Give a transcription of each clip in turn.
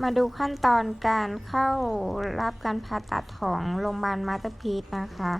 มาดูขั้นตอนการเข้ารับการผ่าตัดของโรงพยาบาลมาสเตอร์พีซนะคะ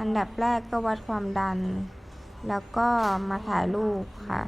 อันดับแรกก็วัดความดัน แล้วก็มาถ่ายรูปค่ะ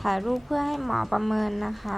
ถ่ายรูปเพื่อให้หมอประเมินนะคะ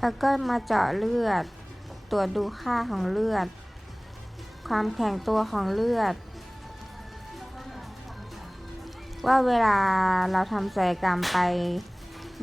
แล้วก็มาเจาะเลือด ตรวจดูค่าของเลือด ความแข็งตัวของเลือด ว่าเวลาเราทำศัลยกรรมไป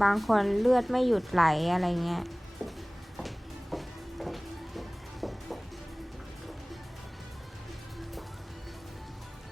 บางคนเลือดไม่หยุดไหลอะไรเงี้ย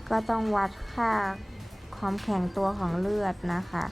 ก็ต้องวัดค่าความแข็งตัวของเลือดนะคะ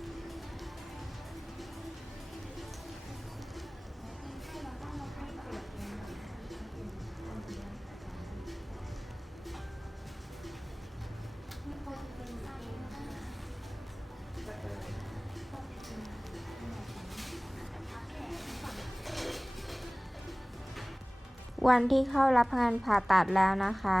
วันที่เข้ารับงานผ่าตัดแล้วนะคะ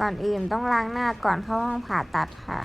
ก่อนอื่นต้องล้างหน้าก่อนเข้าห้องผ่าตัดค่ะ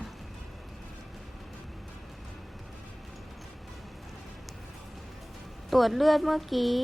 ตรวจเลือดเมื่อกี้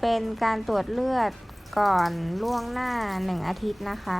เป็นการตรวจเลือดก่อนล่วงหน้าหนึ่งอาทิตย์นะคะ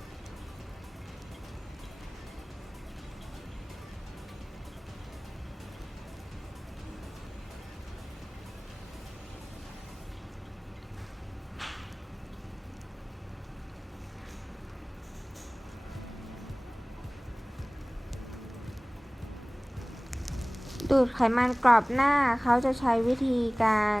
ดูดไขมันกรอบหน้าเขาจะใช้วิธีการ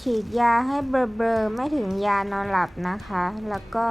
ฉีดยาให้เบลอๆไม่ถึงยานอนหลับนะคะ แล้วก็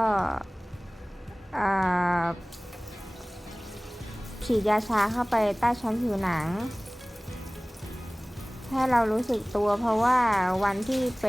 ฉีดยาชาเข้าไปใต้ชั้นผิวหนัง ให้เรารู้สึกตัวเพราะว่าวันที่ไป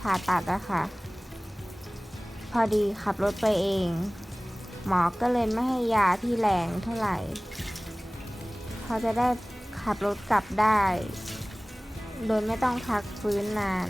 ผ่าตัดอะค่ะ พอดีขับรถไปเอง หมอก็เลยไม่ให้ยาที่แรงเท่าไหร่ เขาจะได้ขับรถกลับได้ โดยไม่ต้องพักฟื้นนาน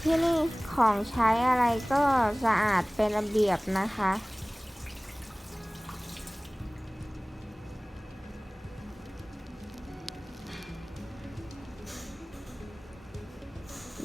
ที่นี่ของใช้อะไรก็สะอาดเป็นระเบียบนะคะ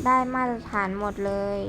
ได้มาตรฐานหมดเลย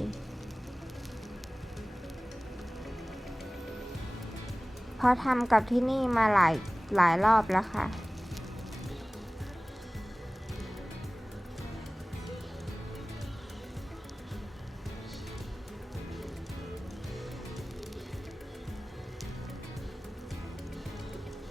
เพราะทำกับที่นี่มาหลายหลายรอบแล้วค่ะ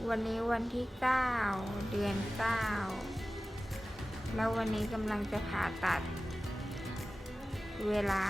วันนี้วันที่ 9 เดือน 9 แล้ววันนี้กำลังจะผ่าตัด เวลา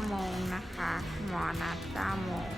9 โมงนะคะ หมอนัด 9 โมง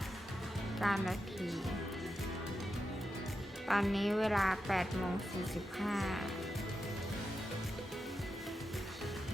9นาที ตอนนี้เวลา 8 โมง 45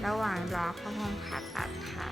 ระหว่างรอเข้าห้องผ่าตัดค่ะ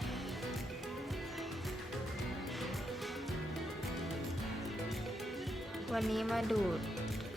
วันนี้มาดูด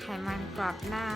ไขมันกรอบหน้า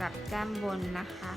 กับแก้มบนนะคะ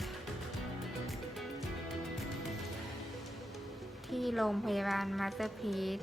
ที่โรงพยาบาลมาสเตอร์พีซ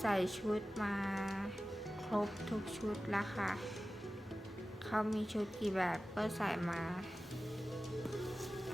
ใส่ชุดมาครบทุกชุดแล้วค่ะ เขามีชุดกี่แบบก็ใส่มา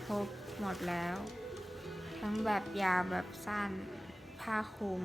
ครบหมดแล้ว ทั้งแบบยาวแบบสั้น ผ้าคลุม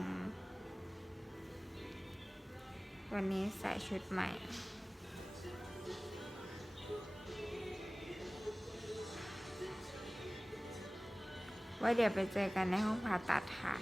วันนี้ใส่ชุดใหม่ ไว้เดี๋ยวไปเจอกันในห้องผ่าตัดค่ะ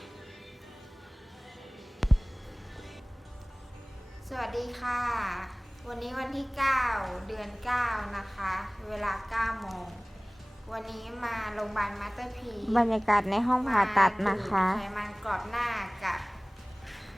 สวัสดีค่ะ วันนี้วันที่ 9 เดือน 9 นะคะ เวลา9โมง วันนี้มาโรงพยาบาลมาสเตอร์พีบรรยากาศในห้องผ่าตัดนะคะ ไขมันกรอบหน้ากับ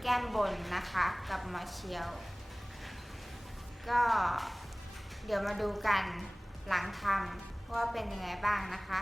แก้มบนนะคะ กับหมอเชียว ก็เดี๋ยวมาดูกันหลังทำว่าเป็นยังไงบ้างนะคะ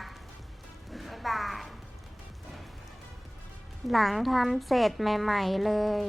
บ๊ายบาย หลังทำเสร็จใหม่ๆเลย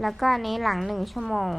แล้วก็อันนี้หลังหนึ่งชั่วโมง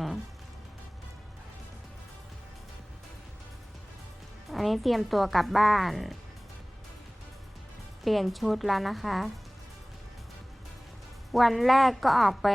อันนี้เตรียมตัวกลับบ้าน เปลี่ยนชุดแล้วนะคะ วันแรกก็ออกไป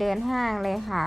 เดินห้างเลยค่ะ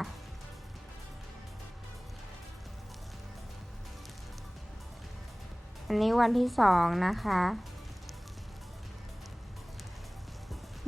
อันนี้วันที่สองนะคะ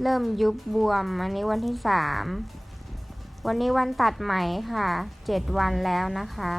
เริ่มยุบบวม อันนี้วันที่สามวันนี้วันตัดไหมค่ะเจ็ดวันแล้วนะคะ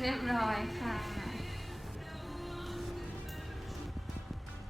เรียบร้อยค่ะ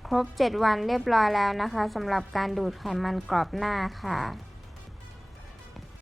ครบ 7 วันเรียบร้อยแล้วนะคะสำหรับการดูดไขมันกรอบหน้าค่ะ